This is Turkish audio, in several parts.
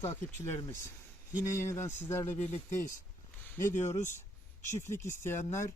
takipçilerimiz. Yine yeniden sizlerle birlikteyiz. Ne diyoruz? Çiftlik isteyenler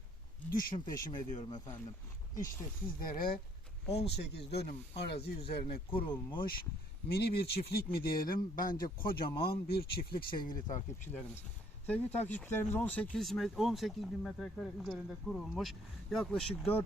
düşün peşime diyorum efendim. İşte sizlere 18 dönüm arazi üzerine kurulmuş mini bir çiftlik mi diyelim? Bence kocaman bir çiftlik sevgili takipçilerimiz. Sevgili takipçilerimiz 18 met- 18 bin metrekare üzerinde kurulmuş yaklaşık 400-500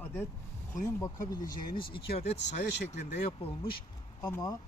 adet koyun bakabileceğiniz iki adet saya şeklinde yapılmış ama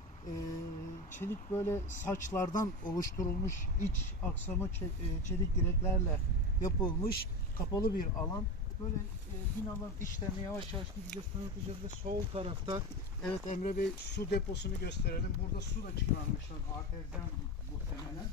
çelik böyle saçlardan oluşturulmuş iç aksamı e, çelik direklerle yapılmış kapalı bir alan. Böyle e, binaların işlerini yavaş yavaş gideceğiz, tanıtacağız ve sol tarafta evet Emre Bey su deposunu gösterelim. Burada su da çıkarmışlar artezyen muhtemelen.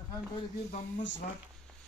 Efendim böyle bir damımız var.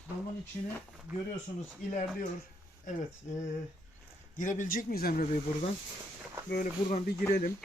Damın içini görüyorsunuz ilerliyor. Evet e, girebilecek miyiz Emre Bey buradan? Böyle buradan bir girelim.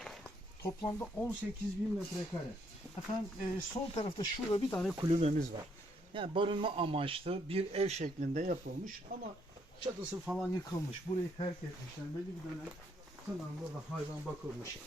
Toplamda 18 bin metrekare. Efendim e, sol tarafta şurada bir tane kulübemiz var. Yani barınma amaçlı bir ev şeklinde yapılmış ama çatısı falan yıkılmış. Burayı terk etmişler. Belli bir dönem Pınar'da da hayvan bakılmış.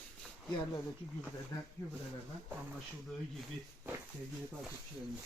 Yerlerdeki gübreden, gübrelerden anlaşıldığı gibi sevgili takipçilerimiz.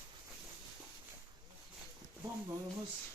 Bambalarımız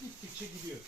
gittikçe gidiyor.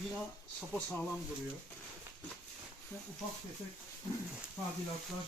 Bina sapa sağlam duruyor. Ve ufak tefek tadilatlar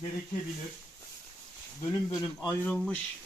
gerekebilir. Bölüm bölüm ayrılmış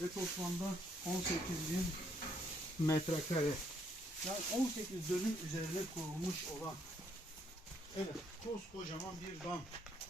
ve toplamda 18 bin metrekare. Yani 18 dönüm üzerine kurulmuş olan evet koskocaman bir dam.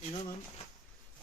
İnanın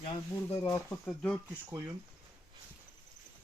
yani burada rahatlıkla 400 koyun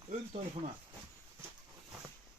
ön tarafına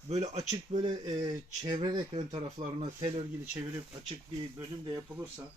böyle açık böyle e, çevirerek ön taraflarına tel örgülü çevirip açık bir bölüm de yapılırsa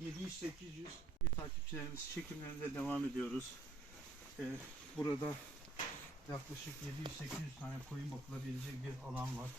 700-800 bir takipçilerimiz çekimlerinde devam ediyoruz. E, burada yaklaşık 700-800 tane koyun bakılabilecek bir alan var.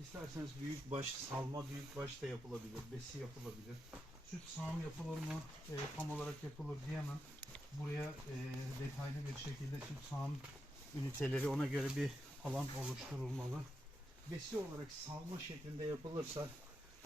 İsterseniz büyük baş, salma büyük baş da yapılabilir, besi yapılabilir. Süt sağım yapılır mı, e, tam olarak yapılır diyemem. Buraya e, detaylı bir şekilde süt sağım üniteleri ona göre bir alan oluşturulmalı. Besi olarak salma şeklinde yapılırsa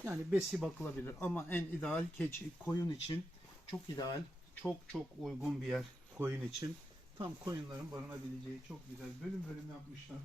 yani besi bakılabilir ama en ideal keçi koyun için çok ideal, çok çok uygun bir yer koyun için. Tam koyunların barınabileceği çok güzel bölüm bölüm yapmışlar.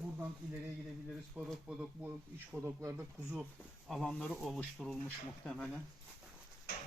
Buradan ileriye gidebiliriz. Podok podok bu iç podoklarda kuzu alanları oluşturulmuş muhtemelen.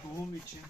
Doğum için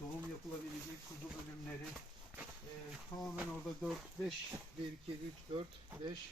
doğum yapılabilecek kuzu bölümleri ee, tamamen orada 4 5 1 2 3 4 5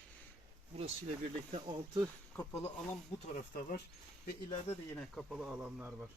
burası ile birlikte 6 kapalı alan bu tarafta var ve ileride de yine kapalı alanlar var.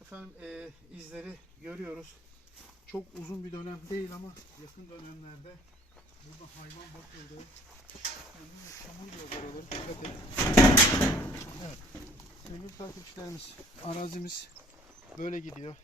Efendim e, izleri görüyoruz. Çok uzun bir dönem değil ama yakın dönemlerde burada hayvan bakıldı. Yani çamur yollar olur. Dikkat edin. Evet. Sevgili takipçilerimiz arazimiz böyle gidiyor.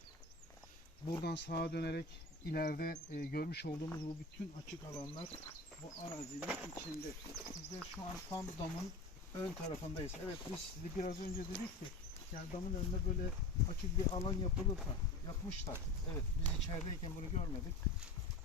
Buradan sağa dönerek ileride e, görmüş olduğumuz bu bütün açık alanlar bu arazinin içinde. Bizler şu an tam damın ön tarafındayız. Evet biz biraz önce dedik ki yani damın önünde böyle açık bir alan yapılırsa yapmışlar. Evet biz içerideyken bunu görmedik.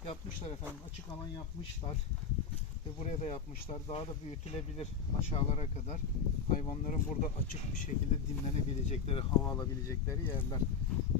Yapmışlar efendim açık alan yapmışlar. Ve buraya da yapmışlar. Daha da büyütülebilir aşağılara kadar. Hayvanların burada açık bir şekilde dinlenebilecekleri, hava alabilecekleri yerler.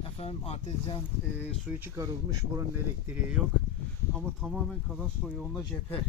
Efendim artezyen e, suyu çıkarılmış. Buranın elektriği yok. Ama tamamen kadastro yolunda cephe.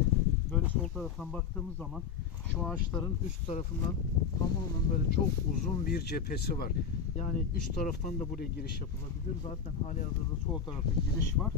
Böyle sol taraftan baktığımız zaman şu ağaçların üst tarafından tamamen böyle çok uzun bir cephesi var. Yani üst taraftan da buraya giriş yapılabilir. Zaten hali hazırda sol tarafta giriş var.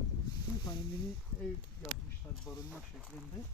Bir tane mini ev yapmışlar barınma şeklinde.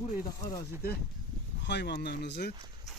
Burayı da arazide hayvanlarınızı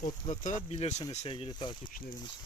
otlatabilirsiniz sevgili takipçilerimiz.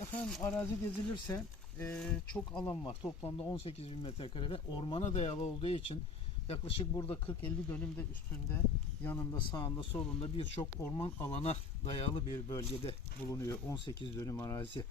Efendim arazi gezilirse e, çok alan var. Toplamda 18 bin metrekare ve ormana dayalı olduğu için yaklaşık burada 40-50 dönümde üstünde yanında sağında solunda birçok orman alana dayalı bir bölgede bulunuyor 18 dönüm arazi.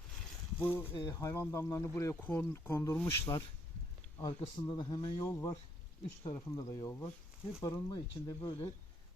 Bu e, hayvan damlarını buraya kon- kondurmuşlar. Arkasında da hemen yol var. Üst tarafında da yol var. Ve barınma içinde böyle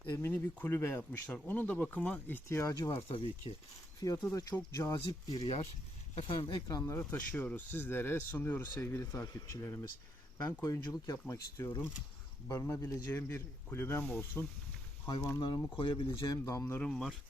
e, mini bir kulübe yapmışlar. Onun da bakıma ihtiyacı var tabii ki. Fiyatı da çok cazip bir yer. Efendim ekranlara taşıyoruz. Sizlere sunuyoruz sevgili takipçilerimiz. Ben koyunculuk yapmak istiyorum. Barınabileceğim bir kulübem olsun. Hayvanlarımı koyabileceğim damlarım var.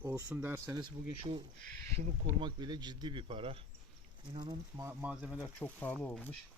Olsun derseniz bugün şu şunu kurmak bile ciddi bir para. İnanın ma- malzemeler çok pahalı olmuş.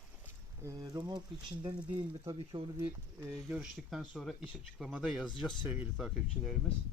E, remork içinde mi değil mi tabii ki onu bir e, görüştükten sonra iş açıklamada yazacağız sevgili takipçilerimiz.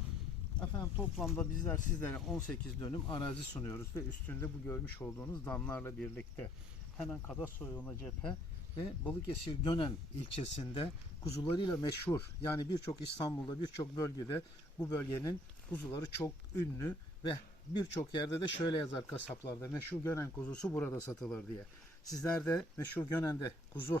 Efendim toplamda bizler sizlere 18 dönüm arazi sunuyoruz ve üstünde bu görmüş olduğunuz damlarla birlikte hemen kadastro yoluna cephe ve Balıkesir Gönen ilçesinde kuzularıyla meşhur yani birçok İstanbul'da birçok bölgede bu bölgenin kuzuları çok ünlü ve birçok yerde de şöyle yazar kasaplarda meşhur Gönen kuzusu burada satılır diye. Sizler de meşhur Gönen'de kuzu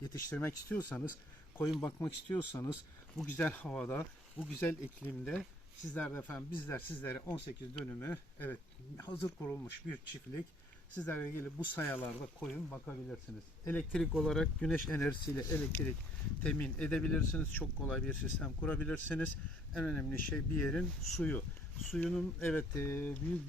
yetiştirmek istiyorsanız, koyun bakmak istiyorsanız bu güzel havada, bu güzel iklimde sizler de efendim bizler sizlere 18 dönümü evet hazır kurulmuş bir çiftlik sizlerle ilgili bu sayalarda koyun bakabilirsiniz. Elektrik olarak güneş enerjisiyle elektrik temin edebilirsiniz. Çok kolay bir sistem kurabilirsiniz. En önemli şey bir yerin suyu. Suyunun evet e, büyük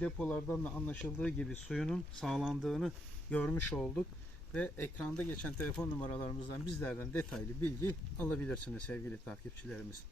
depolardan da anlaşıldığı gibi suyunun sağlandığını görmüş olduk ve ekranda geçen telefon numaralarımızdan bizlerden detaylı bilgi alabilirsiniz sevgili takipçilerimiz.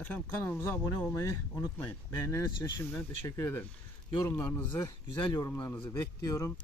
Efendim kanalımıza abone olmayı unutmayın. Beğenleriniz için şimdiden teşekkür ederim. Yorumlarınızı, güzel yorumlarınızı bekliyorum.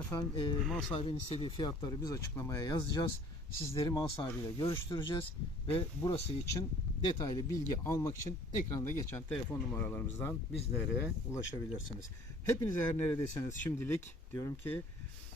Efendim e, mal sahibinin istediği fiyatları biz açıklamaya yazacağız. Sizleri mal sahibiyle görüştüreceğiz ve burası için detaylı bilgi almak için ekranda geçen telefon numaralarımızdan bizlere ulaşabilirsiniz. Hepinize her neredeyseniz şimdilik diyorum ki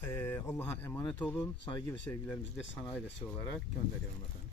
e, Allah'a emanet olun. Saygı ve sevgilerimizi de sana ailesi olarak gönderiyorum efendim.